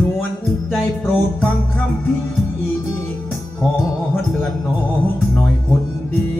นวลใจโปรดฟังคำพี่ ขอเตือนน้องหน่อยคนดี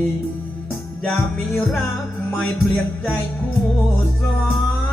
อย่ามีรักไม่เปลี่ยนใจคู่ซ้อ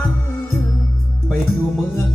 น ไปอยู่เมือง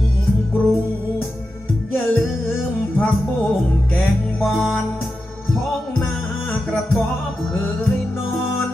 กรุง อย่าลืมผักบุ้งแกงบอนท้องนากระต๊อบเคยนอน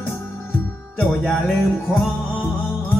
เจ้าอย่าลืมคอ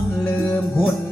นลืมคน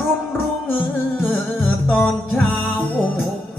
รุณรุ่งตอนเช้า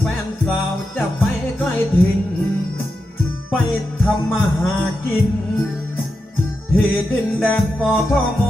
แฟนสาวจะไปใกล้ถิ่น ไปทำมาหากิน ที่ดินแดนกอทม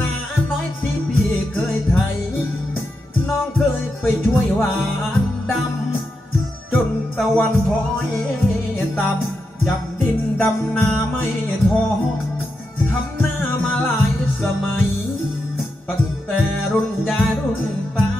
นาน้อยที่พี่เคยไถ น้องเคยไปช่วยหวานดำ จนตะวันถอยต่ำจับดินดำนาไม่ท้อทำหน้ามาหลายสมัยตั้งแต่ รุ่นยายรุ่นตา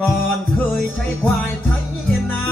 ก่อนเคยใช้ควายไถนา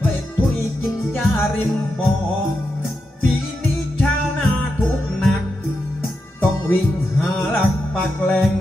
ไปทุยกินยาริมบ่อปีนี้ชาวนาทุกหนัก ต้องวิ่งหาหลักปักแหล่ง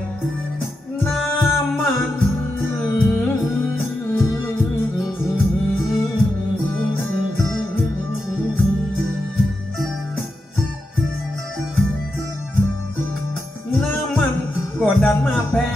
ก็ดันมาแพ้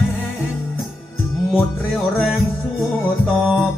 หมดเรี่ยวแรงสู้ตอบ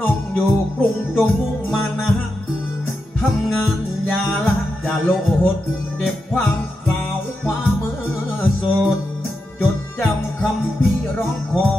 น้องอยู่กรุงจงมุ่งมานะทำงานอย่าละอย่าโลดเก็บความสาวความเมื่อสด จดจำคำพี่ร้องขอ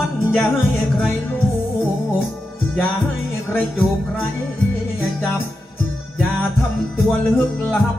นื้อนอย่าให้ใครลูกอย่าให้ใครจูบใครจับ อย่าทำตัวลึกลับ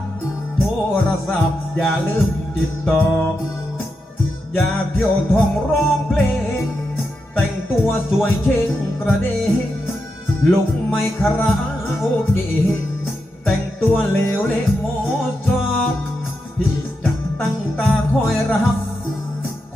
โทรศัพท์อย่าลืมติดต่อ อย่าเที่ยวท่องร้องเพลง แต่งตัวสวยเช่งกระเดงลงไม่คาราโอเกะแต่งตัวเลวเละโมชอบที่จะตั้งตาคอยรับ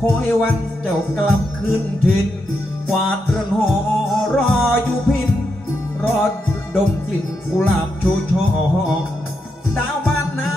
คอยวันเจ้ากลับคืนถิ่นกวาดเรือนหอรออยู่พิน รอดมกลิ่นกุหลาบชูช่อดาวบ้านนา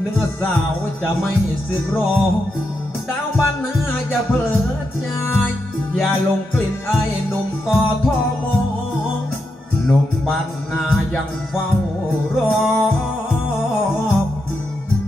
เนื้อสาวจะไม่สึกรอ ดาวบ้านนาจะเพลิดใจอย่าลงกลิ่นไอ้หนุ่มกอทอมองหนุ่มบ้านนายังเฝ้ารอ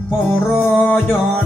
เฝ้ารอยอ